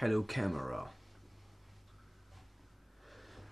Hello Camera.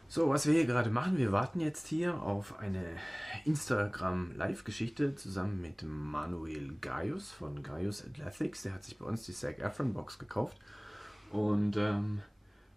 So, was wir hier gerade machen, wir warten jetzt hier auf eine Instagram-Live-Geschichte zusammen mit Manuel Gaius von Gaius Athletics. Der hat sich bei uns die Zac Efron Box gekauft und ähm,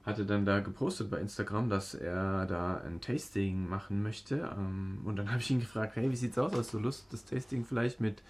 hatte dann da gepostet bei Instagram, dass er da ein Tasting machen möchte. Ähm, und dann habe ich ihn gefragt, hey, wie sieht's aus? Hast du Lust, das Tasting vielleicht mit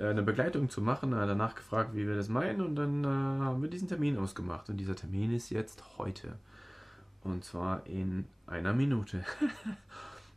äh, einer Begleitung zu machen? Hat danach gefragt, wie wir das meinen und dann äh, haben wir diesen Termin ausgemacht. Und dieser Termin ist jetzt heute. Und zwar in einer Minute.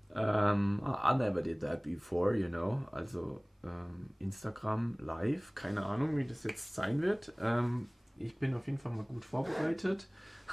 um, ähm, I never did that before, you know. Also um, ähm, Instagram live, keine Ahnung, wie das jetzt sein wird. Um, ähm, ich bin auf jeden Fall mal gut vorbereitet,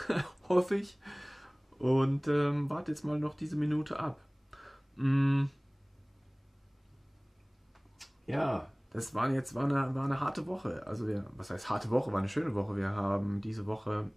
hoffe ich. Und warte jetzt mal noch diese Minute ab. Mm. Ja, das war jetzt war eine, war eine harte Woche. Also wir, was heißt harte Woche? War eine schöne Woche. Wir haben diese Woche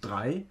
drei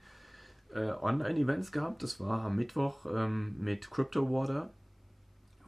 äh, Online-Events gehabt. Das war am Mittwoch ähm, mit Crypto Water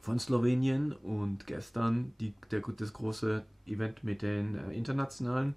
von Slowenien und gestern die, der, das große Event mit den äh, internationalen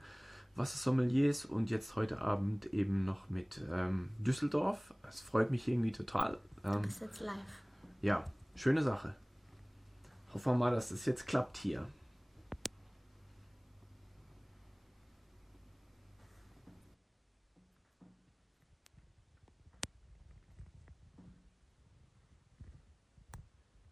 Wassersommeliers und jetzt heute Abend eben noch mit ähm, Düsseldorf. Es freut mich irgendwie total. Ähm, das ist jetzt live. Ja, schöne Sache. Hoffen wir mal, dass es das jetzt klappt hier.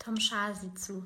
Tom Schaar sieht zu.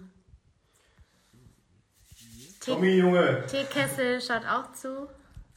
Tommy, Junge. Teekessel schaut auch zu.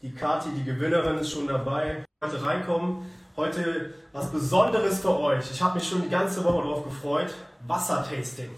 Die Kati, die Gewinnerin, ist schon dabei. Heute reinkommen. Heute was Besonderes für euch. Ich habe mich schon die ganze Woche darauf gefreut. Wassertasting.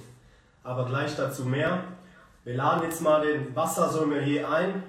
Aber gleich dazu mehr. Wir laden jetzt mal den Wassersommelier ein.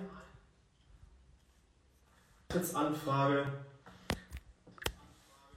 Anfrage.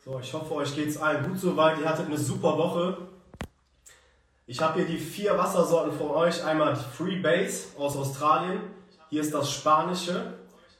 So, ich hoffe, euch geht es allen gut soweit. Ihr hattet eine super Woche. Ich habe hier die vier Wassersorten für euch. Einmal Free Base aus Australien. Hier ist das spanische,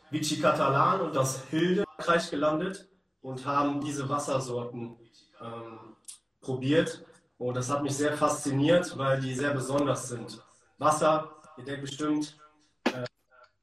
Vichy Catalan und das Hilde Kreis gelandet und haben diese Wassersorten ähm, probiert. Und das hat mich sehr fasziniert, weil die sehr besonders sind. Wasser, ihr denkt bestimmt, äh,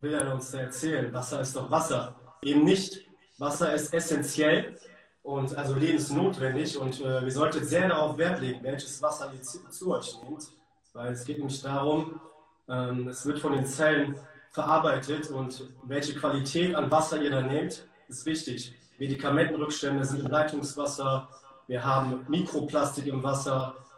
will er uns erzählen, Wasser ist doch Wasser. Eben nicht. Wasser ist essentiell und also lebensnotwendig und äh, wir sollten sehr darauf Wert legen, welches Wasser ihr zu, zu euch nehmt, weil es geht nämlich darum, ähm, es wird von den Zellen verarbeitet und welche Qualität an Wasser ihr da nehmt, ist wichtig. Medikamentenrückstände sind im Leitungswasser, wir haben Mikroplastik im Wasser,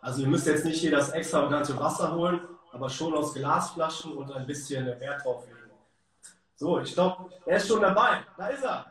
also ihr müsst jetzt nicht hier das extravagante Wasser holen, aber schon aus Glasflaschen und ein bisschen Wert drauf legen. So, ich glaube, er ist schon dabei. Da ist er.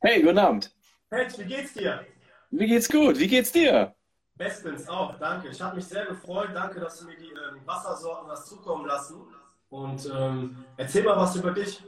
Hey, guten Abend. Patch, wie geht's dir? Mir geht's gut. Wie geht's dir? Bestens auch, danke. Ich habe mich sehr gefreut. Danke, dass du mir die ähm, Wassersorten was zukommen lassen. Und ähm, erzähl mal was über dich.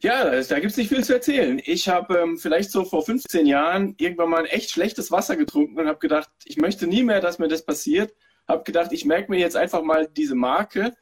Ja, da gibt es nicht viel zu erzählen. Ich habe ähm, vielleicht so vor 15 Jahren irgendwann mal ein echt schlechtes Wasser getrunken und habe gedacht, ich möchte nie mehr, dass mir das passiert. Habe gedacht, ich merke mir jetzt einfach mal diese Marke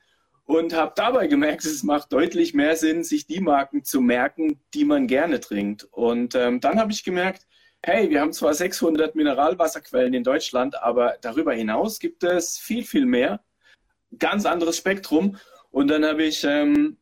und habe dabei gemerkt, es macht deutlich mehr Sinn, sich die Marken zu merken, die man gerne trinkt. Und ähm, dann habe ich gemerkt, hey, wir haben zwar 600 Mineralwasserquellen in Deutschland, aber darüber hinaus gibt es viel, viel mehr. Ganz anderes Spektrum. Und dann habe ich ähm,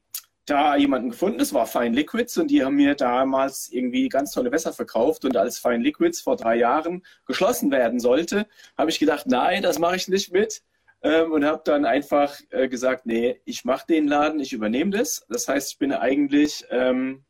da jemanden gefunden, das war Fine Liquids und die haben mir damals irgendwie ganz tolle Wässer verkauft und als Fine Liquids vor drei Jahren geschlossen werden sollte, habe ich gedacht, nein, das mache ich nicht mit ähm, und habe dann einfach äh, gesagt, nee, ich mache den Laden, ich übernehme das. Das heißt, ich bin eigentlich ähm,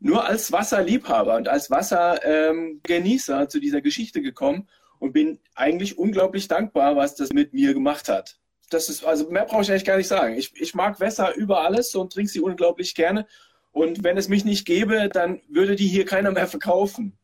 nur als Wasserliebhaber und als Wassergenießer ähm, zu dieser Geschichte gekommen und bin eigentlich unglaublich dankbar, was das mit mir gemacht hat. Das ist, also mehr brauche ich eigentlich gar nicht sagen. Ich, ich mag Wässer über alles und trinke sie unglaublich gerne. Und wenn es mich nicht gäbe, dann würde die hier keiner mehr verkaufen.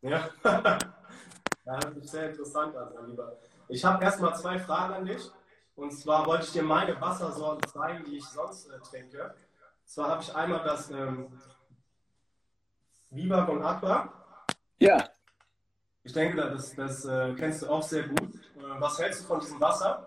Ja, das ist sehr interessant, mein Lieber. Ich habe erstmal zwei Fragen an dich. Und zwar wollte ich dir meine Wassersorten zeigen, die ich sonst äh, trinke. Und zwar habe ich einmal das ähm, Viva von Aqua. Ja. Ich denke, das, das äh, kennst du auch sehr gut. Äh, was hältst du von diesem Wasser?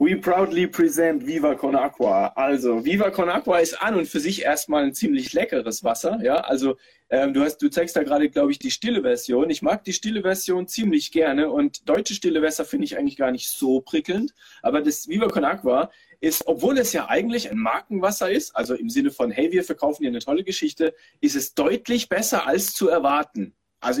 We proudly present Viva Con Aqua. Also, Viva Con Aqua ist an und für sich erstmal ein ziemlich leckeres Wasser. Ja, also ähm, du, hast, du zeigst da gerade, glaube ich, die stille Version. Ich mag die stille Version ziemlich gerne und deutsche stille Wasser finde ich eigentlich gar nicht so prickelnd. Aber das Viva Con Aqua ist, obwohl es ja eigentlich ein Markenwasser ist, also im Sinne von, hey, wir verkaufen dir eine tolle Geschichte, ist es deutlich besser als zu erwarten. Also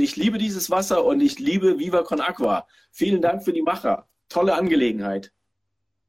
ich liebe dieses Wasser und ich liebe Viva Con Aqua. Vielen Dank für die Macher. Tolle Angelegenheit.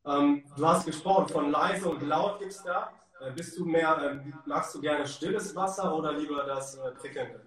Ähm, du hast gesprochen von leise und laut gibt's da. Äh, bist du mehr, äh, magst du gerne stilles Wasser oder lieber das äh, prickelnde?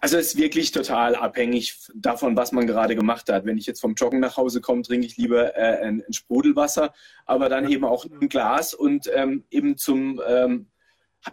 Also es ist wirklich total abhängig davon, was man gerade gemacht hat. Wenn ich jetzt vom Joggen nach Hause komme, trinke ich lieber äh, ein, ein, Sprudelwasser, aber dann eben auch ein Glas und ähm, eben zum, ähm,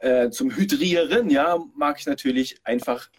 äh, zum Hydrieren, ja, mag ich natürlich einfach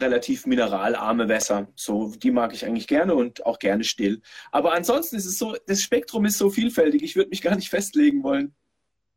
relativ mineralarme Wässer. So, die mag ich eigentlich gerne und auch gerne still. Aber ansonsten ist es so, das Spektrum ist so vielfältig, ich würde mich gar nicht festlegen wollen.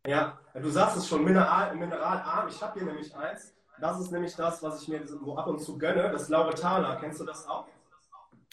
Ja, du sagst es schon, mineral, mineralarm. Ich habe hier nämlich eins. Das ist nämlich das, was ich mir so ab und zu gönne, das Lauretana. Kennst du das auch?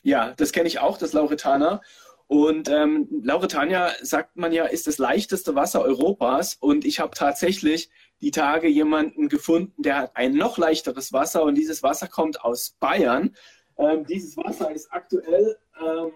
Ja, das kenne ich auch, das Lauretana. Und ähm, Lauretania, sagt man ja, ist das leichteste Wasser Europas. Und ich habe tatsächlich die Tage jemanden gefunden, der hat ein noch leichteres Wasser und dieses Wasser kommt aus Bayern. Ähm, dieses Wasser ist aktuell ähm,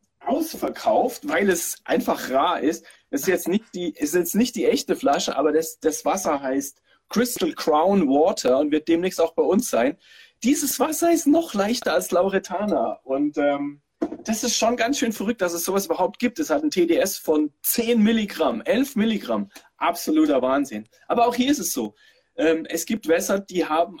ausverkauft, weil es einfach rar ist. Es ist jetzt nicht die, ist jetzt nicht die echte Flasche, aber das, das Wasser heißt Crystal Crown Water und wird demnächst auch bei uns sein. Dieses Wasser ist noch leichter als Lauretana und ähm, das ist schon ganz schön verrückt, dass es sowas überhaupt gibt. Es hat ein TDS von 10 Milligramm, 11 Milligramm. Absoluter Wahnsinn. Aber auch hier ist es so. Ähm, es gibt Wässer, die haben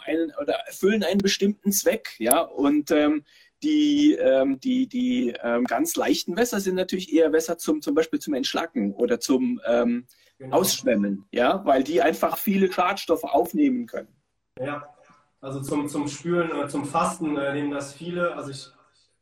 einen oder erfüllen einen bestimmten Zweck, ja. Und ähm, die, ähm, die, die ähm, ganz leichten Wässer sind natürlich eher Wässer zum, zum Beispiel zum Entschlacken oder zum ähm, genau. Ausschwemmen, ja, weil die einfach viele Schadstoffe aufnehmen können. Ja, also zum, zum Spülen oder zum Fasten äh, nehmen das viele. Also ich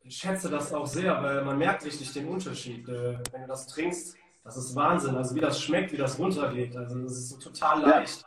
ich schätze das auch sehr, weil man merkt richtig den Unterschied. Äh, wenn du das trinkst, das ist Wahnsinn. Also wie das schmeckt, wie das runtergeht. Also das ist so total leicht.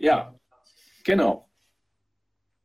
Ja, ja. genau.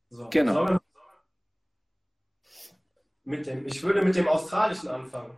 So. Genau. Mit dem, ich würde mit dem Australischen anfangen.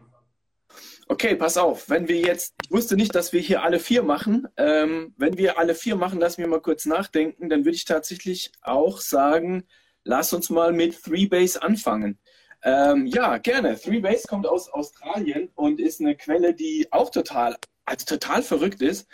Okay, pass auf. Wenn wir jetzt, ich wusste nicht, dass wir hier alle vier machen. Ähm, wenn wir alle vier machen, lass mich mal kurz nachdenken, dann würde ich tatsächlich auch sagen, lass uns mal mit Three Base anfangen. Ähm, ja, gerne. Three Base kommt aus Australien und ist eine Quelle, die auch total, also total verrückt ist.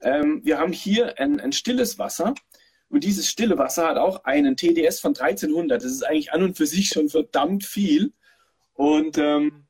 Ähm, wir haben hier ein, ein stilles Wasser und dieses stille Wasser hat auch einen TDS von 1300. Das ist eigentlich an und für sich schon verdammt viel. Und ähm,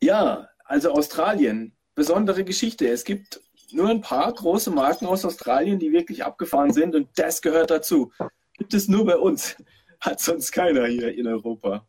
ja, also Australien, besondere Geschichte. Es gibt nur ein paar große Marken aus Australien, die wirklich abgefahren sind und das gehört dazu. Gibt es nur bei uns. Hat sonst keiner hier in Europa.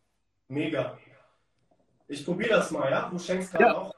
Mega. Ich probiere das mal, ja? Du schenkst gerade ja. auch.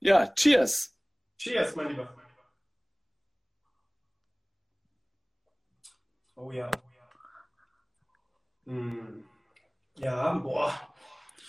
Ja, cheers. Cheers, mein Lieber. Oh ja. Mm. Ja, boah.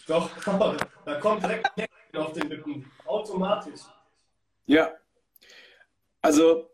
Doch, da kommt direkt auf den Lippen. Automatisch. Ja. Also,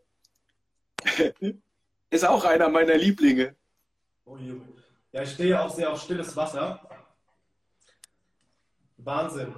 ist auch einer meiner Lieblinge. Oh, ja, ich stehe auch sehr auf stilles Wasser. Wahnsinn.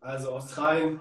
Also Australien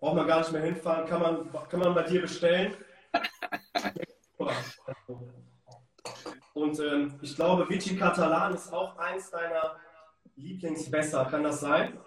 braucht man gar nicht mehr hinfahren, kann man, kann man bei dir bestellen. Und ähm, ich glaube, Vichy Catalan ist auch eins deiner Lieblingsbesser. Kann das sein?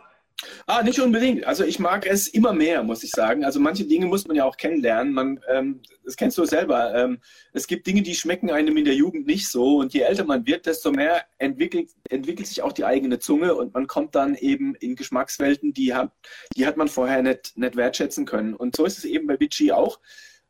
Ah, nicht unbedingt. Also ich mag es immer mehr, muss ich sagen. Also manche Dinge muss man ja auch kennenlernen. Man, ähm, das kennst du selber. Ähm, es gibt Dinge, die schmecken einem in der Jugend nicht so. Und je älter man wird, desto mehr entwickelt, entwickelt sich auch die eigene Zunge und man kommt dann eben in Geschmackswelten, die hat, die hat man vorher nicht, nicht wertschätzen können. Und so ist es eben bei Vichy auch.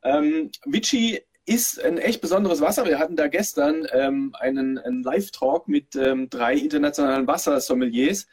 Ähm, Vichy ist ein echt besonderes Wasser. Wir hatten da gestern ähm, einen, einen Live-Talk mit ähm, drei internationalen Wassersommeliers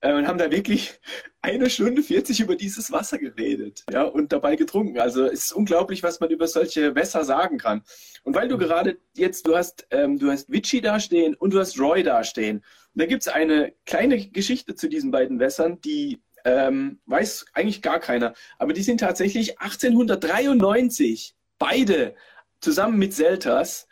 äh, und haben da wirklich eine Stunde 40 über dieses Wasser geredet ja, und dabei getrunken. Also es ist unglaublich, was man über solche Wässer sagen kann. Und weil du mhm. gerade jetzt, du hast, ähm, du hast Vichy dastehen und du hast Roy dastehen. Und da gibt es eine kleine Geschichte zu diesen beiden Wässern, die ähm, weiß eigentlich gar keiner. Aber die sind tatsächlich 1893 beide zusammen mit Selters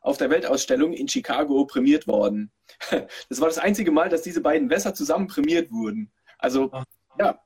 auf der Weltausstellung in Chicago prämiert worden. Das war das einzige Mal, dass diese beiden Wässer zusammen prämiert wurden. Also, ja,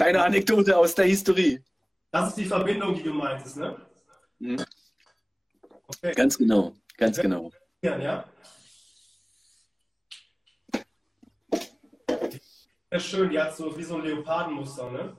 Kleine Anekdote aus der Historie. Das ist die Verbindung, die du meintest, ne? Mhm. Okay. Ganz genau, ganz genau. Ja, ja. Sehr schön, die hat so wie so ein Leopardenmuster, ne?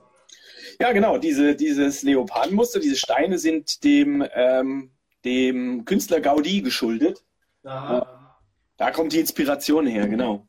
Ja, genau, diese, dieses Leopardenmuster, diese Steine sind dem, ähm, dem Künstler Gaudi geschuldet. Aha, Da kommt die Inspiration her, genau.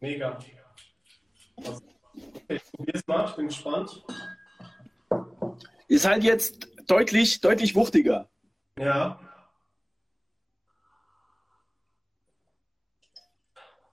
mega. Ich probier's mal, ich bin gespannt. Ist halt jetzt deutlich, deutlich wuchtiger. Ja.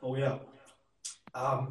Oh ja. Ah,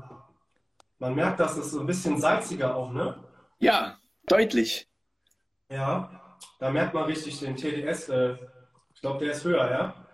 man merkt, dass es so ein bisschen salziger auch, ne? Ja, deutlich. Ja. Da merkt man richtig den TDS. Äh, ich glaube, der ist höher, ja?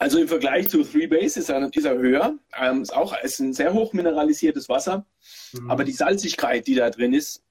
Also im Vergleich zu Three Base ist er, ist er höher. Ähm, ist auch ist ein sehr hoch mineralisiertes Wasser. Mhm. Aber die Salzigkeit, die da drin ist,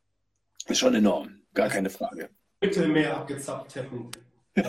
ist schon enorm. Gar keine Frage. Mittelmeer abgezapft hätten.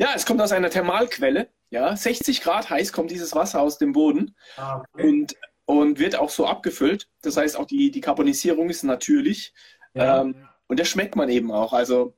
Ja, es kommt aus einer Thermalquelle. Ja, 60 Grad heiß kommt dieses Wasser aus dem Boden Ah, okay. und, und wird auch so abgefüllt. Das heißt, auch die, die Carbonisierung ist natürlich. Ja, Ähm, und das schmeckt man eben auch. Also,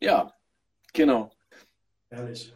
ja, genau. ehrlich.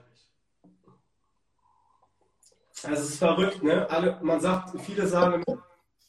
Also es ist verrückt, ne? Alle, man sagt, viele sagen,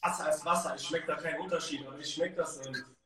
Wasser ist Wasser, ich schmecke da keinen Unterschied. Aber ich schmecke das,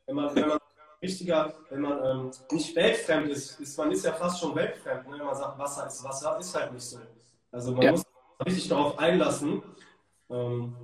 wenn man, wenn man richtiger, wenn man ähm, nicht weltfremd ist, ist, man ist ja fast schon weltfremd, ne? wenn man sagt, Wasser ist Wasser, ist halt nicht so. Also man Ja. muss sich richtig darauf einlassen. Ähm,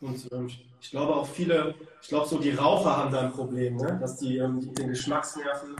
und ähm, ich glaube auch viele, ich glaube so die Raucher haben da ein Problem, ne? dass die, ähm, den Geschmacksnerven,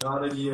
gerade die,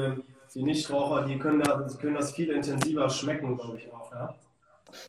die Nichtraucher, die können, da, die können das viel intensiver schmecken, glaube ich auch. Ja?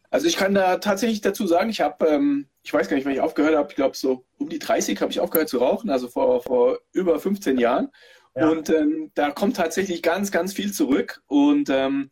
Also ich kann da tatsächlich dazu sagen, ich habe, ähm, ich weiß gar nicht, wann ich aufgehört habe, ich glaube so um die 30 habe ich aufgehört zu rauchen, also vor, vor über 15 Jahren. Ja. Und ähm, da kommt tatsächlich ganz, ganz viel zurück. Und ähm,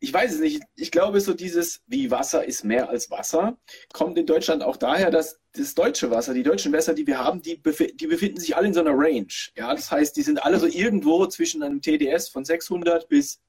ich weiß es nicht, ich glaube so dieses, wie Wasser ist mehr als Wasser, kommt in Deutschland auch daher, dass das deutsche Wasser, die deutschen Wässer, die wir haben, die, befi die befinden sich alle in so einer Range. Ja, das heißt, die sind alle so irgendwo zwischen einem TDS von 600 bis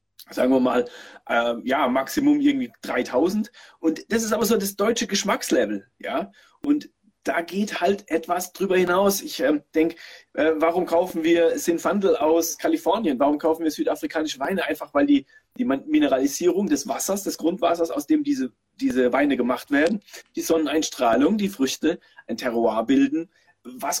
sagen wir mal, ähm, ja, Maximum irgendwie 3000. Und das ist aber so das deutsche Geschmackslevel, ja. Und da geht halt etwas drüber hinaus. Ich ähm, denke, äh, warum kaufen wir Sinfandel aus Kalifornien? Warum kaufen wir südafrikanische Weine? Einfach weil die, die Mineralisierung des Wassers, des Grundwassers, aus dem diese, diese Weine gemacht werden, die Sonneneinstrahlung, die Früchte, ein Terroir bilden, was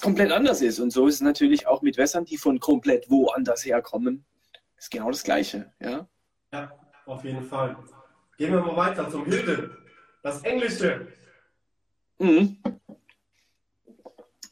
komplett anders ist. Und so ist es natürlich auch mit Wässern, die von komplett woanders herkommen. Ist genau das Gleiche, ja. ja, auf jeden Fall. Gehen wir mal weiter zum Hilde. Das Englische. Mhm.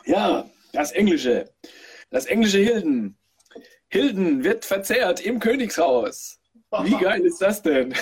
Ja, das Englische. Das englische Hilden. Hilden wird verzehrt im Königshaus. Wie geil ist das denn?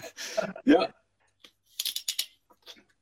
ja.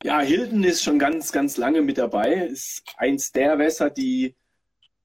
Ja, Hilden ist schon ganz, ganz lange mit dabei. Ist eins der Wässer, die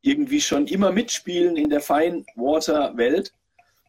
irgendwie schon immer mitspielen in der Fine-Water-Welt.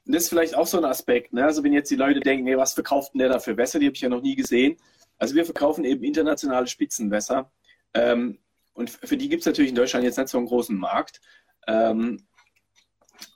Und das ist vielleicht auch so ein Aspekt. Ne? Also wenn jetzt die Leute denken, hey, was verkauft denn der da für Wässer? Die habe ich ja noch nie gesehen. Also wir verkaufen eben internationale Spitzenwässer. Ähm, und für die gibt es natürlich in Deutschland jetzt nicht so einen großen Markt. Ähm,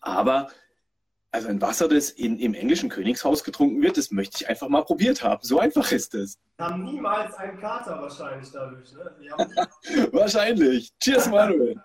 aber also ein Wasser, das in, im englischen Königshaus getrunken wird, das möchte ich einfach mal probiert haben. So einfach ist es. Haben niemals einen Kater wahrscheinlich dadurch. Ne? Wahrscheinlich. Cheers, Manuel.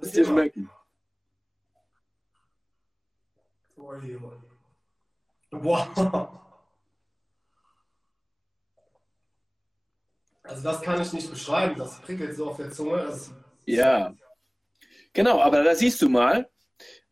Lass dir schmecken. Wow. Also das kann ich nicht beschreiben. Das prickelt so auf der Zunge. Das Ja. Genau, aber da siehst du mal,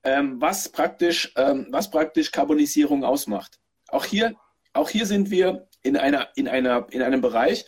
ähm, was, praktisch, ähm, was praktisch Carbonisierung ausmacht. Auch hier, auch hier sind wir in, einer, in, einer, in einem Bereich,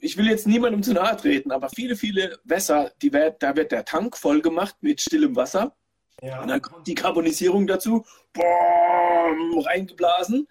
ich will jetzt niemandem zu nahe treten, aber viele, viele Wässer, die wird, da wird der Tank voll gemacht mit stillem Wasser. ja. Und dann kommt die Carbonisierung dazu, boom, reingeblasen.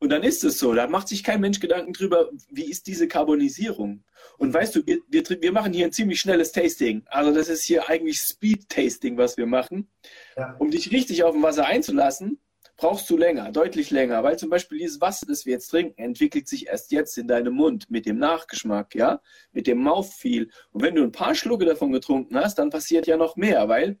Und dann ist es so. Da macht sich kein Mensch Gedanken drüber, wie ist diese Carbonisierung. Und weißt du, wir, wir, wir machen hier ein ziemlich schnelles Tasting. Also das ist hier eigentlich Speed-Tasting, was wir machen. Ja. Um dich richtig auf dem Wasser einzulassen, brauchst du länger, deutlich länger. Weil zum Beispiel dieses Wasser, das wir jetzt trinken, entwickelt sich erst jetzt in deinem Mund mit dem Nachgeschmack, ja, mit dem Mouthfeel. Und wenn du ein paar Schlucke davon getrunken hast, dann passiert ja noch mehr, weil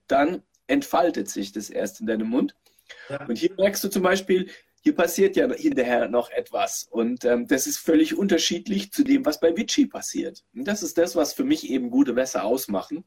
dann entfaltet sich das erst in deinem Mund. Ja. Und hier merkst du zum Beispiel, hier passiert ja hinterher noch etwas. Und ähm, das ist völlig unterschiedlich zu dem, was bei Vichy passiert. Und das ist das, was für mich eben gute Wässer ausmachen.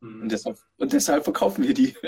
Mhm. Und, deshalb, und deshalb verkaufen wir die.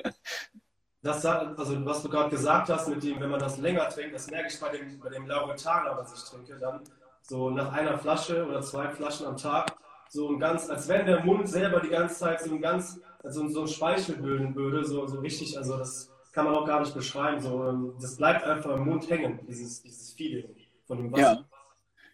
Das, also was du gerade gesagt hast, mit dem, wenn man das länger trinkt, das merke ich bei dem, bei dem Lauretaner, was ich trinke, dann so nach einer Flasche oder zwei Flaschen am Tag, so ein ganz, als wenn der Mund selber die ganze Zeit so ein ganz, also so ein Speichel bilden würde, so, so richtig, also das kann man auch gar nicht beschreiben, so, ähm, das bleibt einfach im Mund hängen, dieses, dieses Feeling von dem Wasser. Ja.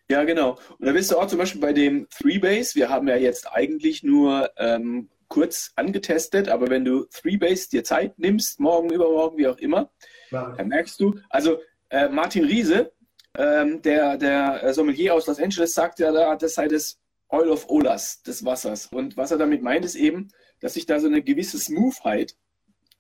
Ja, genau. Und da bist du auch zum Beispiel bei dem Three Base. Wir haben ja jetzt eigentlich nur ähm, kurz angetestet, aber wenn du Three Base dir Zeit nimmst, morgen, übermorgen, wie auch immer, ja. dann merkst du, also äh, Martin Riese, ähm, der, der Sommelier aus Los Angeles, sagt ja da, das sei das Oil of Olas des Wassers. Und was er damit meint, ist eben, dass sich da so eine gewisse Smoothheit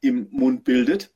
im Mund bildet,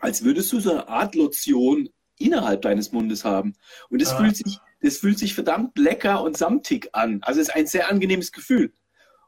als würdest du so eine Art Lotion innerhalb deines Mundes haben. Und das, ja. fühlt, sich, das fühlt sich verdammt lecker und samtig an. Also es ist ein sehr angenehmes Gefühl.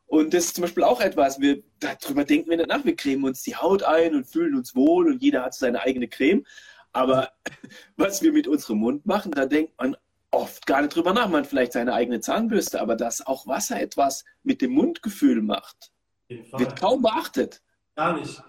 Und das ist zum Beispiel auch etwas, wir, darüber denken wir nicht nach. Wir cremen uns die Haut ein und fühlen uns wohl und jeder hat seine eigene Creme. Aber was wir mit unserem Mund machen, da denkt man oft gar nicht drüber nach. Man vielleicht seine eigene Zahnbürste, aber dass auch Wasser etwas mit dem Mundgefühl macht, wird kaum beachtet. Gar nicht.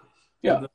Ja. Und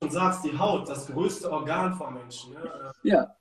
du sagst, die Haut, das größte Organ vom Menschen. Ne? Ja.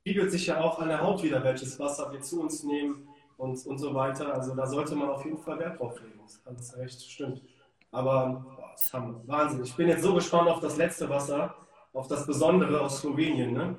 Spiegelt sich ja auch an der Haut wieder, welches Wasser wir zu uns nehmen und, und so weiter. Also da sollte man auf jeden Fall Wert drauf legen. Das ist echt stimmt. Aber boah, das ist Wahnsinn. Ich bin jetzt so gespannt auf das letzte Wasser, auf das Besondere aus Slowenien. Ne?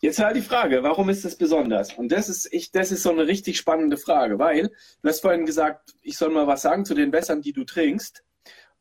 Jetzt halt die Frage, warum ist das besonders? Und das ist, ich, das ist so eine richtig spannende Frage, weil du hast vorhin gesagt, ich soll mal was sagen zu den Wässern, die du trinkst.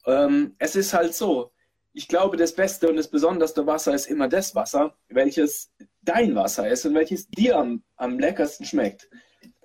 Ähm, es ist halt so, ich glaube, das beste und das besonderste Wasser ist immer das Wasser, welches dein Wasser ist und welches dir am, am leckersten schmeckt.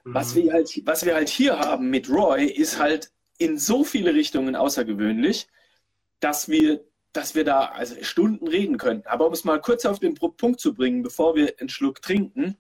Was, mhm. wir halt, was wir halt hier haben mit Roy, ist halt in so viele Richtungen außergewöhnlich, dass wir, dass wir da also Stunden reden könnten. Aber um es mal kurz auf den Punkt zu bringen, bevor wir einen Schluck trinken,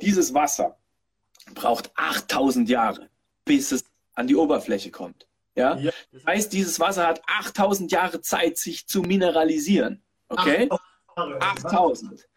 dieses Wasser braucht 8000 Jahre, bis es an die Oberfläche kommt. Ja? ja? Das heißt, dieses Wasser hat 8000 Jahre Zeit, sich zu mineralisieren. Okay? 8000.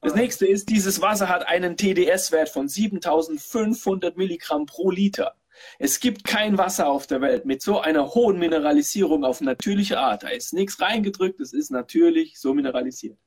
Das nächste ist, dieses Wasser hat einen TDS-Wert von 7500 Milligramm pro Liter. Es gibt kein Wasser auf der Welt mit so einer hohen Mineralisierung auf natürliche Art. Da ist nichts reingedrückt, es ist natürlich so mineralisiert.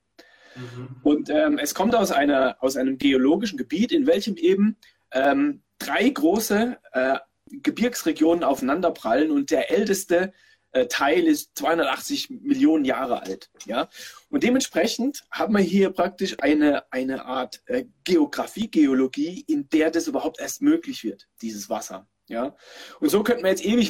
Mhm. Und ähm, es kommt aus, einer, aus einem geologischen Gebiet, in welchem eben ähm, drei große äh, Gebirgsregionen aufeinanderprallen und der älteste äh, Teil ist 280 Millionen Jahre alt. Ja? Und dementsprechend haben wir hier praktisch eine, eine Art äh, Geografie, Geologie, in der das überhaupt erst möglich wird, dieses Wasser. Ja? Und so könnten wir jetzt ewig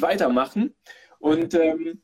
weitermachen. Und ähm,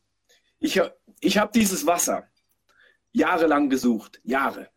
ich, ich habe dieses Wasser jahrelang gesucht, Jahre,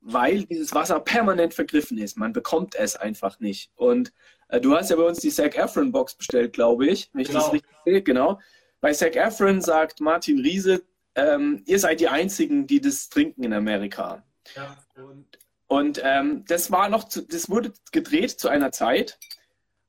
weil dieses Wasser permanent vergriffen ist. Man bekommt es einfach nicht. Und du hast ja bei uns die Zac Efron Box bestellt, glaube ich, wenn ich genau. das richtig sehe. Genau. Bei Zac Efron sagt Martin Riese, ähm, ihr seid die Einzigen, die das trinken in Amerika. Ja. Und, und ähm, das war noch, zu, das wurde gedreht zu einer Zeit,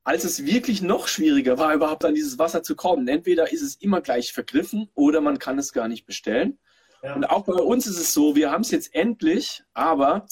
als es wirklich noch schwieriger war, überhaupt an dieses Wasser zu kommen. Entweder ist es immer gleich vergriffen oder man kann es gar nicht bestellen. Ja. Und auch bei uns ist es so, wir haben es jetzt endlich, aber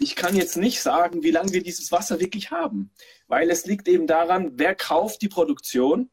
ich kann jetzt nicht sagen, wie lange wir dieses Wasser wirklich haben, weil es liegt eben daran, wer kauft die Produktion.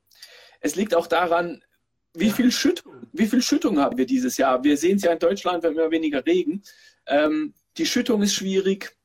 Es liegt auch daran, wie viel Schüttung, wie viel Schüttung haben wir dieses Jahr? Wir sehen es ja in Deutschland, wir haben immer weniger Regen. Ähm, die Schüttung ist schwierig.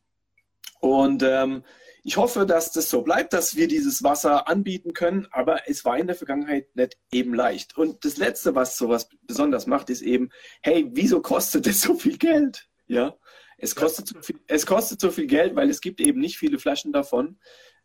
Und ähm, ich hoffe, dass das so bleibt, dass wir dieses Wasser anbieten können, aber es war in der Vergangenheit nicht eben leicht. Und das Letzte, was sowas besonders macht, ist eben, hey, wieso kostet es so viel Geld? Ja, es kostet, so viel, es kostet so viel Geld, weil es gibt eben nicht viele Flaschen davon.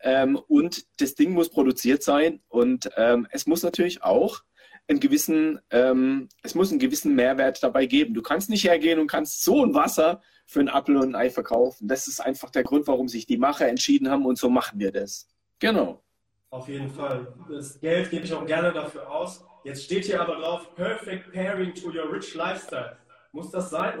Ähm, und das Ding muss produziert sein und ähm, es muss natürlich auch einen gewissen, ähm, es muss einen gewissen Mehrwert dabei geben. Du kannst nicht hergehen und kannst so ein Wasser für einen Apfel und ein Ei verkaufen. Das ist einfach der Grund, warum sich die Macher entschieden haben und so machen wir das. Genau. Auf jeden Fall. Das Geld gebe ich auch gerne dafür aus. Jetzt steht hier aber drauf, Perfect Pairing to your rich lifestyle. Muss das sein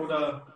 oder?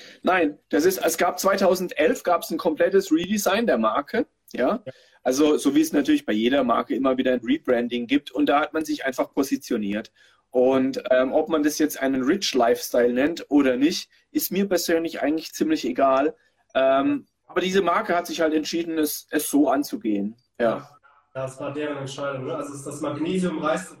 Nein, das ist, es gab 2011 gab es ein komplettes Redesign der Marke. Ja. ja. Also so wie es natürlich bei jeder Marke immer wieder ein Rebranding gibt und da hat man sich einfach positioniert. Und ähm, ob man das jetzt einen Rich Lifestyle nennt oder nicht, ist mir persönlich eigentlich ziemlich egal. Ähm, aber diese Marke hat sich halt entschieden, es, es so anzugehen. Ja. Das war deren Entscheidung. Ne? Also das magnesiumreichste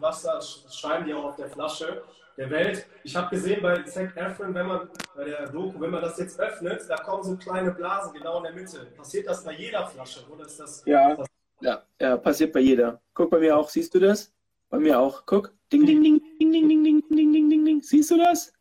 Wasser, das schreiben die auch auf der Flasche der Welt. Ich habe gesehen bei Zac Efron, wenn man bei der Doku, wenn man das jetzt öffnet, da kommen so kleine Blasen genau in der Mitte. Passiert das bei jeder Flasche oder ist das? Ja, das ja, ja, passiert bei jeder. Guck bei mir auch, siehst du das? Bei mir auch. Guck. Ding, ding, ding, ding, ding, ding, ding, ding, ding, ding, ding. Siehst du das?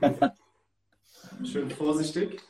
Schön vorsichtig.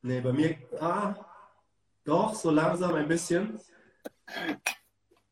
Nee, bei mir, ah, doch, so langsam ein bisschen.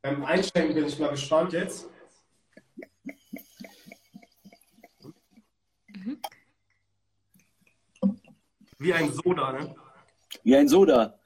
Beim Einschenken bin ich mal gespannt jetzt. Wie ein Soda, ne? Wie ein Soda.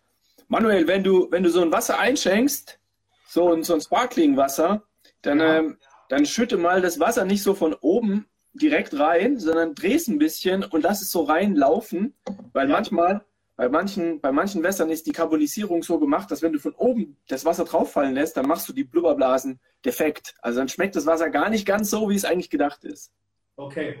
Manuel, wenn du, wenn du so ein Wasser einschenkst, so ein, so ein Sparkling-Wasser, dann, Ja. ähm, dann schütte mal das Wasser nicht so von oben direkt rein, sondern dreh's ein bisschen und lass es so reinlaufen, weil Ja. manchmal, bei manchen, bei manchen Wässern ist die Carbonisierung so gemacht, dass wenn du von oben das Wasser drauffallen lässt, dann machst du die Blubberblasen defekt. Also dann schmeckt das Wasser gar nicht ganz so, wie es eigentlich gedacht ist. Okay.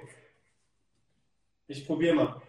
Ich probiere mal.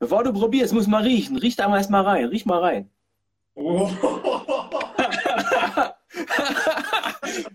Bevor du probierst, muss mal riechen. Riech da mal erst mal rein. Riech mal rein. Oh.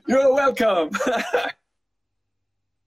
You're welcome.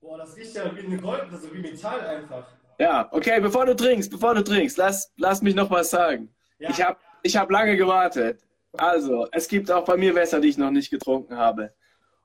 Boah, das riecht ja wie eine Gold, also wie Metall einfach. Ja, okay, bevor du trinkst, bevor du trinkst, lass, lass mich noch was sagen. Ja. Ich habe ich hab lange gewartet. Also, es gibt auch bei mir Wässer, die ich noch nicht getrunken habe.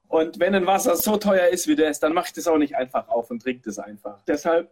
Und wenn ein Wasser so teuer ist wie das, dann mache ich das auch nicht einfach auf und trinke das einfach. Deshalb,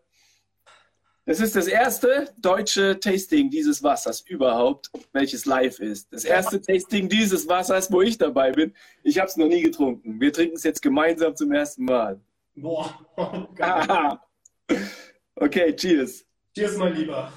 das ist das erste deutsche Tasting dieses Wassers überhaupt, welches live ist. Das erste Tasting dieses Wassers, wo ich dabei bin. Ich habe es noch nie getrunken. Wir trinken es jetzt gemeinsam zum ersten Mal. Boah. Okay, cheers. Cheers, mein Lieber.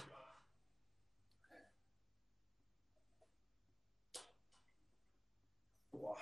Boah.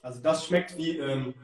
Also das schmeckt wie, ähm,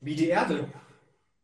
wie die Erde.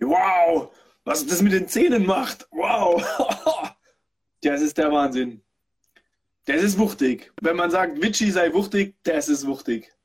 Wow, was das mit den Zähnen macht. Wow. Das ist der Wahnsinn. Das ist wuchtig. Wenn man sagt, Vichy sei wuchtig, das ist wuchtig.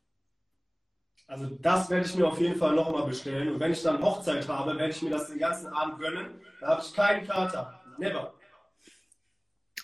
Also das werde ich mir auf jeden Fall nochmal bestellen. Und wenn ich dann Hochzeit habe, werde ich mir das den ganzen Abend gönnen. Da habe ich keinen Kater. Never.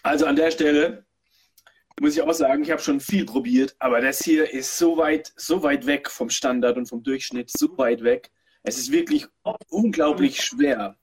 Also an der Stelle muss ich auch sagen, ich habe schon viel probiert, aber das hier ist so weit, so weit weg vom Standard und vom Durchschnitt, so weit weg. Es ist wirklich unglaublich schwer.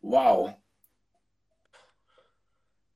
Wow.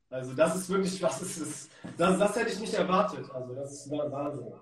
Also das ist wirklich, was ist es? Das, das hätte ich nicht erwartet. Also das ist Wahnsinn.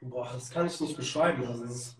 Boah, das kann ich nicht beschreiben. Also ist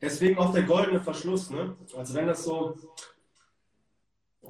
deswegen auch der goldene Verschluss, ne? Als wenn das so,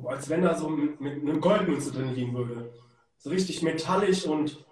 als wenn da so mit, mit einer Goldmünze drin liegen würde. So richtig metallisch und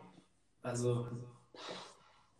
also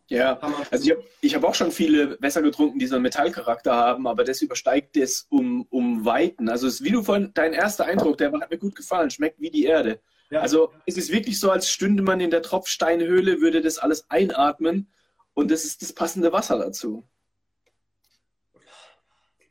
Ja, also ich habe hab auch schon viele Wässer getrunken, die so einen Metallcharakter haben, aber das übersteigt es um, um Weiten. Also es ist wie du von, dein erster Eindruck, der hat mir gut gefallen, schmeckt wie die Erde. Ja. Also es ist wirklich so, als stünde man in der Tropfsteinhöhle, würde das alles einatmen und das ist das passende Wasser dazu.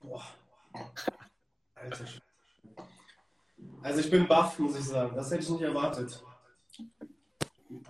Boah. Alter. Also ich bin baff, muss ich sagen. Das hätte ich nicht erwartet.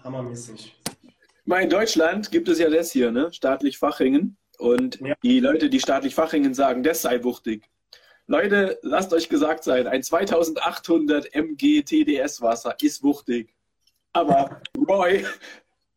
Hammermäßig. Mal in Deutschland gibt es ja das hier, ne? Staatlich Fachingen. Und Ja. die Leute, die staatlich Fachingen sagen, das sei wuchtig. Leute, lasst euch gesagt sein, ein 2800 mg TDS Wasser ist wuchtig. Aber Roy,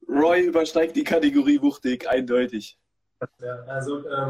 Roy übersteigt die Kategorie wuchtig, eindeutig. Ja, also ähm,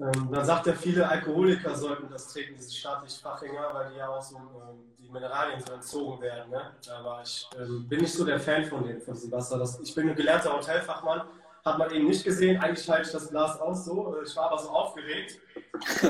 ähm, dann sagt er, viele Alkoholiker sollten das trinken, diese staatlich Fachinger, weil die ja auch so ähm, die Mineralien so entzogen werden. Ne? Aber ich ähm, bin nicht so der Fan von, dem, von diesem Wasser. Das, ich bin ein gelernter Hotelfachmann, hat man eben nicht gesehen. Eigentlich halte ich das Glas aus so. Äh, Ich war aber so aufgeregt.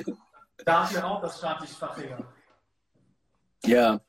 da hat mir auch das staatlich Fachinger. Ja.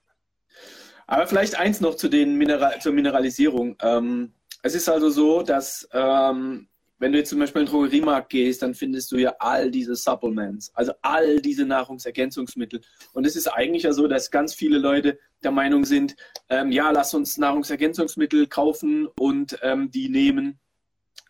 Aber vielleicht eins noch zu den Mineral zur Mineralisierung. Ähm, es ist also so, dass ähm, wenn du jetzt zum Beispiel in den Drogeriemarkt gehst, dann findest du ja all diese Supplements, also all diese Nahrungsergänzungsmittel. Und es ist eigentlich ja so, dass ganz viele Leute der Meinung sind, ähm, ja, lass uns Nahrungsergänzungsmittel kaufen und ähm, die nehmen.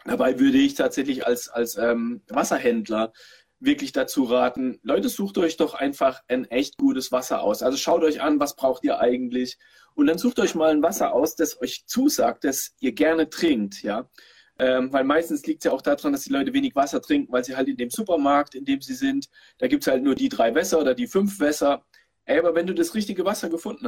Dabei würde ich tatsächlich als, als ähm, Wasserhändler wirklich dazu raten, Leute, sucht euch doch einfach ein echt gutes Wasser aus. Also schaut euch an, was braucht ihr eigentlich? Und dann sucht euch mal ein Wasser aus, das euch zusagt, das ihr gerne trinkt, ja. Ähm, weil meistens liegt es ja auch daran, dass die Leute wenig Wasser trinken, weil sie halt in dem Supermarkt, in dem sie sind, da gibt es halt nur die drei Wässer oder die fünf Wässer. Ey, aber wenn du das richtige Wasser gefunden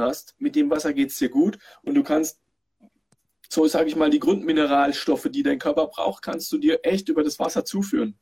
hast, mit dem Wasser geht es dir gut und du kannst, so sage ich mal, die Grundmineralstoffe, die dein Körper braucht, kannst du dir echt über das Wasser zuführen.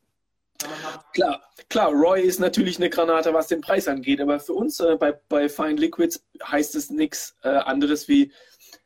Klar, klar, Roy ist natürlich eine Granate, was den Preis angeht, aber für uns äh, bei, bei Fine Liquids heißt es nichts äh, anderes wie,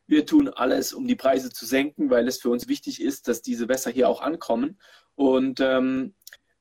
wir tun alles, um die Preise zu senken, weil es für uns wichtig ist, dass diese Wässer hier auch ankommen. Und ähm,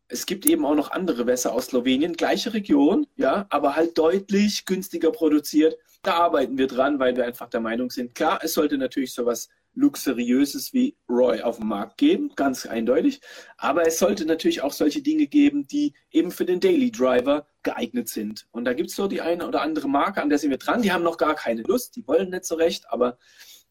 es gibt eben auch noch andere Wässer aus Slowenien, gleiche Region, ja, aber halt deutlich günstiger produziert. Da arbeiten wir dran, weil wir einfach der Meinung sind, klar, es sollte natürlich sowas Luxuriöses wie Roy auf dem Markt geben, ganz eindeutig. Aber es sollte natürlich auch solche Dinge geben, die eben für den Daily Driver geeignet sind. Und da gibt es so die eine oder andere Marke, an der sind wir dran. Die haben noch gar keine Lust, die wollen nicht so recht, aber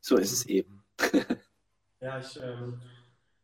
so ist es eben. ja, ich ähm,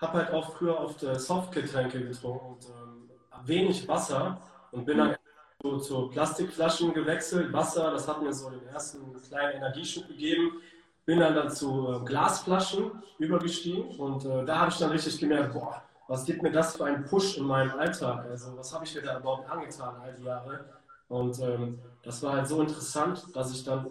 habe halt auch früher oft äh, Softgetränke getrunken und ähm, wenig Wasser und bin dann so zu Plastikflaschen gewechselt. Wasser, das hat mir so den ersten kleinen Energieschub gegeben bin dann, dann zu äh, Glasflaschen übergestiegen und äh, da habe ich dann richtig gemerkt, boah, was gibt mir das für einen Push in meinem Alltag? Also was habe ich mir da überhaupt angetan all die Jahre? Und ähm, das war halt so interessant, dass ich dann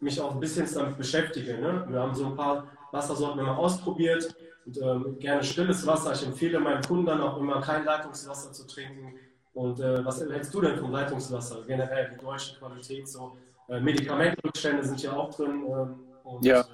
mich auch ein bisschen damit beschäftige. Ne? Wir haben so ein paar Wassersorten immer ausprobiert und ähm, gerne stilles Wasser. Ich empfehle meinen Kunden dann auch immer kein Leitungswasser zu trinken. Und äh, was hältst du denn vom Leitungswasser? Generell die deutsche Qualität, so äh, Medikamentenrückstände sind ja auch drin. Ähm, ja.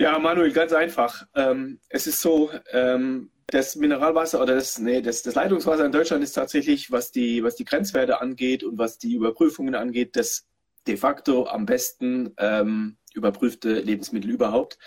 ja, Manuel, ganz einfach. Ähm, es ist so, ähm, das Mineralwasser oder das, nee, das, das Leitungswasser in Deutschland ist tatsächlich, was die, was die Grenzwerte angeht und was die Überprüfungen angeht, das de facto am besten ähm, überprüfte Lebensmittel überhaupt.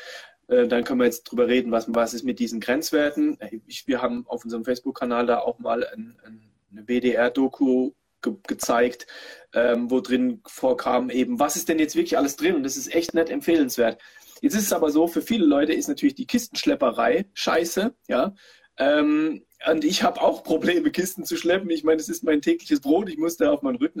Äh, dann können wir jetzt drüber reden, was, was ist mit diesen Grenzwerten. Ich, wir haben auf unserem Facebook-Kanal da auch mal ein, ein, eine BDR-Doku ge gezeigt, ähm, wo drin vorkam eben, was ist denn jetzt wirklich alles drin? Und das ist echt nicht empfehlenswert. Jetzt ist es aber so, für viele Leute ist natürlich die Kistenschlepperei scheiße, ja. Ähm, und ich habe auch Probleme, Kisten zu schleppen. Ich meine, das ist mein tägliches Brot. Ich muss da auf meinen Rücken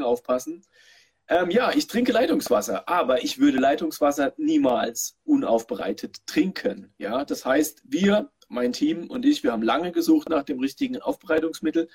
aufpassen. Ähm, ja, ich trinke Leitungswasser, aber ich würde Leitungswasser niemals unaufbereitet trinken. Ja, das heißt, wir mein Team und ich, wir haben lange gesucht nach dem richtigen Aufbereitungsmittel.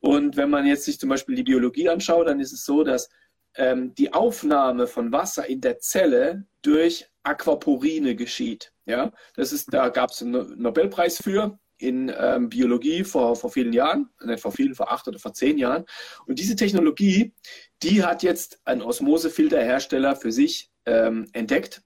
Und wenn man jetzt sich zum Beispiel die Biologie anschaut, dann ist es so, dass ähm, die Aufnahme von Wasser in der Zelle durch Aquaporine geschieht. Ja, das ist, da gab es einen Nobelpreis für in ähm, Biologie vor, vor vielen Jahren, nicht vor vielen, vor acht oder vor zehn Jahren. Und diese Technologie, die hat jetzt ein Osmosefilterhersteller für sich ähm, entdeckt.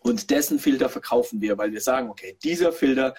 Und dessen Filter verkaufen wir, weil wir sagen, okay, dieser Filter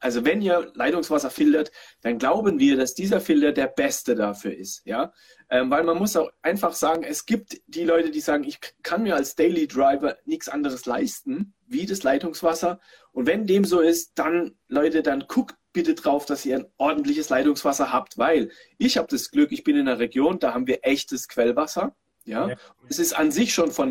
also wenn ihr Leitungswasser filtert, dann glauben wir, dass dieser Filter der beste dafür ist. Ja? Ähm, weil man muss auch einfach sagen, es gibt die Leute, die sagen, ich kann mir als Daily Driver nichts anderes leisten, wie das Leitungswasser. Und wenn dem so ist, dann, Leute, dann guckt bitte drauf, dass ihr ein ordentliches Leitungswasser habt, weil ich habe das Glück, ich bin in einer Region, da haben wir echtes Quellwasser. Ja? ja, es ist an sich schon von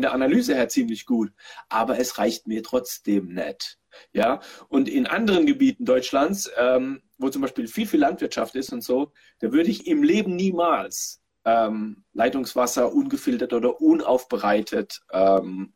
der Analyse her ziemlich gut, aber es reicht mir trotzdem nicht. Ja, und in anderen Gebieten Deutschlands, ähm, wo zum Beispiel viel, viel Landwirtschaft ist und so, da würde ich im Leben niemals ähm, Leitungswasser ungefiltert oder unaufbereitet ähm,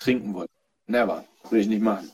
trinken wollen. Never. Würde ich nicht machen.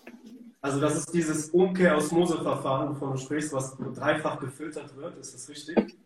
Also das ist dieses Umkehr-Osmose-Verfahren, wovon du sprichst, was dreifach gefiltert wird. Ist das richtig?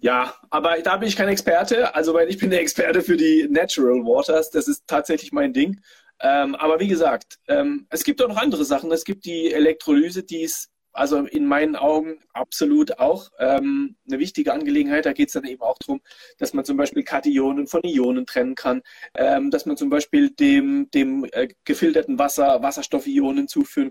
Ja, aber da bin ich kein Experte. Also, weil ich bin der Experte für die Natural Waters. Das ist tatsächlich mein Ding. Ähm, aber wie gesagt, ähm, es gibt auch noch andere Sachen. Es gibt die Elektrolyse, die ist also in meinen Augen absolut auch ähm, eine wichtige Angelegenheit. Da geht es dann eben auch darum, dass man zum Beispiel Kationen von Ionen trennen kann, ähm, dass man zum Beispiel dem, dem äh, gefilterten Wasser Wasserstoffionen zuführen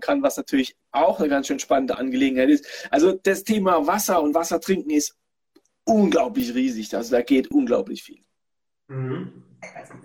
kann, was natürlich auch eine ganz schön spannende Angelegenheit ist. Also das Thema Wasser und Wasser trinken ist unglaublich riesig. Also da geht unglaublich viel. Mhm.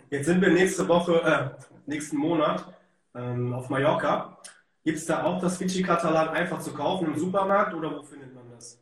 Jetzt sind wir nächste Woche, äh, nächsten Monat ähm, auf Mallorca. Gibt es da auch das Fidschi Catalan einfach zu kaufen im Supermarkt oder wo findet man das?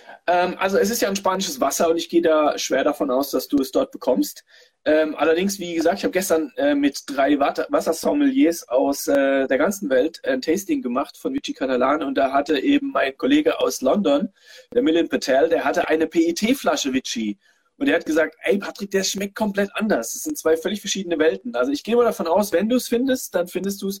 Ähm, also es ist ja ein spanisches Wasser und ich gehe da schwer davon aus, dass du es dort bekommst. Ähm, allerdings, wie gesagt, ich habe gestern äh, mit drei Wassersommeliers aus äh, der ganzen Welt ein Tasting gemacht von Vichy Catalan und da hatte eben mein Kollege aus London, der Milan Patel, der hatte eine PET-Flasche Vichy. Und er hat gesagt, ey Patrick, der schmeckt komplett anders. Das sind zwei völlig verschiedene Welten. Also ich gehe mal davon aus, wenn du es findest, dann findest du es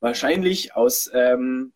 wahrscheinlich aus, ähm,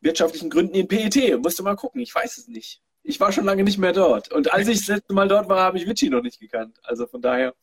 wirtschaftlichen Gründen in PET. Musste mal gucken, ich weiß es nicht. Ich war schon lange nicht mehr dort. Und als ich das letzte Mal dort war, habe ich Vichy noch nicht gekannt. Also von daher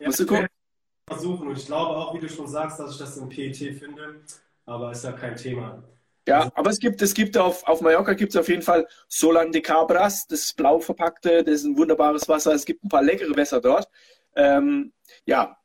Ja, musst du ich gucken. werde versuchen und ich glaube auch, wie du schon sagst, dass ich das im PET finde, aber ist ja kein Thema. Ja, aber es gibt, es gibt auf, auf Mallorca gibt es auf jeden Fall Solan de Cabras, das ist blau verpackte, das ist ein wunderbares Wasser. Es gibt ein paar leckere Wässer dort. Ähm, ja,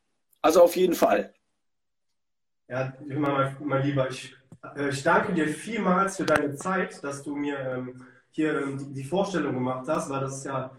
also auf jeden Fall. Ja, mein, mein Lieber, ich, äh, ich danke dir vielmals für deine Zeit, dass du mir ähm, hier ähm, die, die Vorstellung gemacht hast, weil das ist ja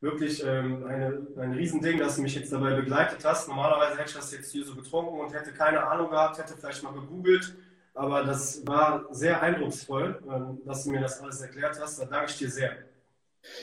wirklich ähm, eine, ein Riesending, dass du mich jetzt dabei begleitet hast. Normalerweise hätte ich das jetzt hier so getrunken und hätte keine Ahnung gehabt, hätte vielleicht mal gegoogelt, aber das war sehr eindrucksvoll, ähm, dass du mir das alles erklärt hast. Da danke ich dir sehr.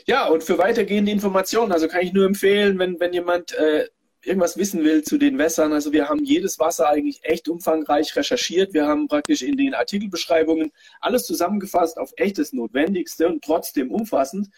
Ja, und für weitergehende Informationen, also kann ich nur empfehlen, wenn, wenn jemand äh, irgendwas wissen will zu den Wässern, also wir haben jedes Wasser eigentlich echt umfangreich recherchiert. Wir haben praktisch in den Artikelbeschreibungen alles zusammengefasst auf echtes Notwendigste und trotzdem umfassend.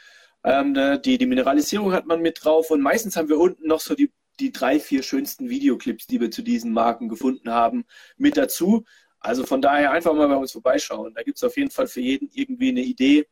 Ähm, die, die Mineralisierung hat man mit drauf und meistens haben wir unten noch so die, die drei, vier schönsten Videoclips, die wir zu diesen Marken gefunden haben, mit dazu. Also von daher einfach mal bei uns vorbeischauen. Da gibt es auf jeden Fall für jeden irgendwie eine Idee.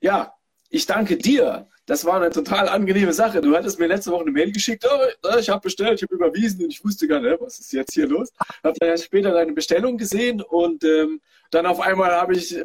Ja, ich danke dir. Das war eine total angenehme Sache. Du hattest mir letzte Woche eine Mail geschickt, oh, ich habe bestellt, ich habe überwiesen und ich wusste gar nicht, was ist jetzt hier los. Habe dann später deine Bestellung gesehen und ähm, dann auf einmal habe ich,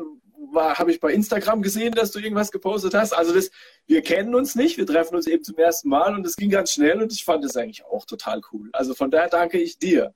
habe ich bei Instagram gesehen, dass du irgendwas gepostet hast. Also das, wir kennen uns nicht, wir treffen uns eben zum ersten Mal und es ging ganz schnell und ich fand es eigentlich auch total cool. Also von daher danke ich dir.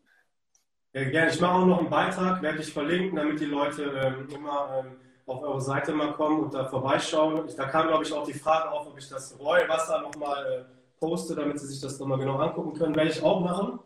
Ja, gerne. Ich mache auch noch einen Beitrag, werde ich verlinken, damit die Leute ähm, immer ähm, auf eure Seite mal kommen und da vorbeischauen. Da kam, glaube ich, auch die Frage auf, ob ich das Rollwasser nochmal äh, poste, damit sie sich das nochmal genau angucken können. Werde ich auch machen.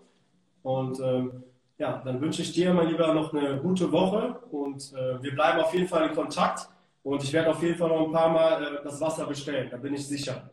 Und ähm, ja, dann wünsche ich dir, mein Lieber, noch eine gute Woche und äh, wir bleiben auf jeden Fall in Kontakt. Und ich werde auf jeden Fall noch ein paar Mal äh, das Wasser bestellen, da bin ich sicher.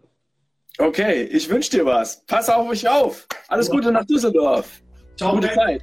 Okay, ich wünsche dir was. Pass auf euch auf. Alles Gute nach Düsseldorf. Ciao, Gute. Zeit.